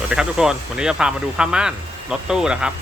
สวัสดีครับทุกคน วันนี้จะพามาดูผ้าม่านรถตู้นะครับ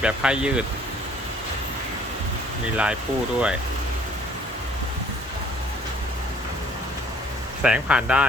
แบบผ้ายืด มีลายผู้ด้วย แสงผ่านได้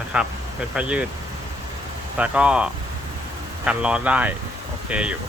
นะครับ เป็นผ้ายืด แต่ก็กันร้อนได้ โอเคอยู่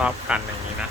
รอบกันอย่างนี้นะ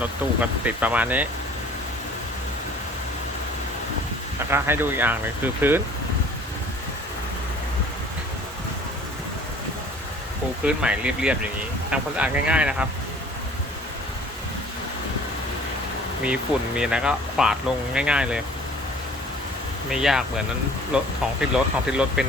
รถตู้ก็ติดประมาณนี้ แล้วก็ให้ดูอีกอย่างหนึงคือพื้น ปูพื้นใหม่เรียบๆอย่างนี้ทำความสะอาดง่าย ๆนะครับ มีฝุ่นมีอะไรก็ขวาดลงง่าย ๆเลย ไม่ยากเหมือนนั้นรถของติดรถของติดรถเป็น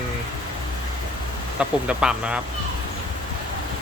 ตะปุ่มตะป่ำนะครับ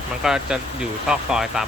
มันก็จะอยู่ซอกซอยตาม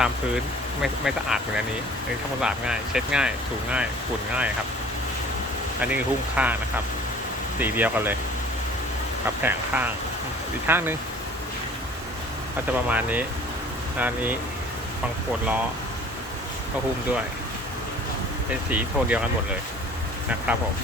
ตามพื้นไม่ไม่สะอาดเหมือนอันนี้อันนี้ทำความสะอาดง่าย เช็ดง่ายถูง่ายฝุ่นง่ายครับ อันนี้คือหุ้มข้างนะครับ สีเดียวกันเลย กับแผงข้าง อีกข้างหนึง ก็จะประมาณนี้อันนี้ฟังโคนล้อ ก็หุ้มด้วย เป็นสีโทนเดียวกันหมดเลยนะครับผม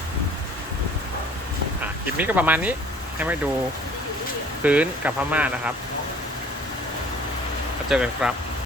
อะคลิปนี้ก็ประมาณนี้ให้ไม่ดูพื้นกับพม่านะครับ เจอกันครับ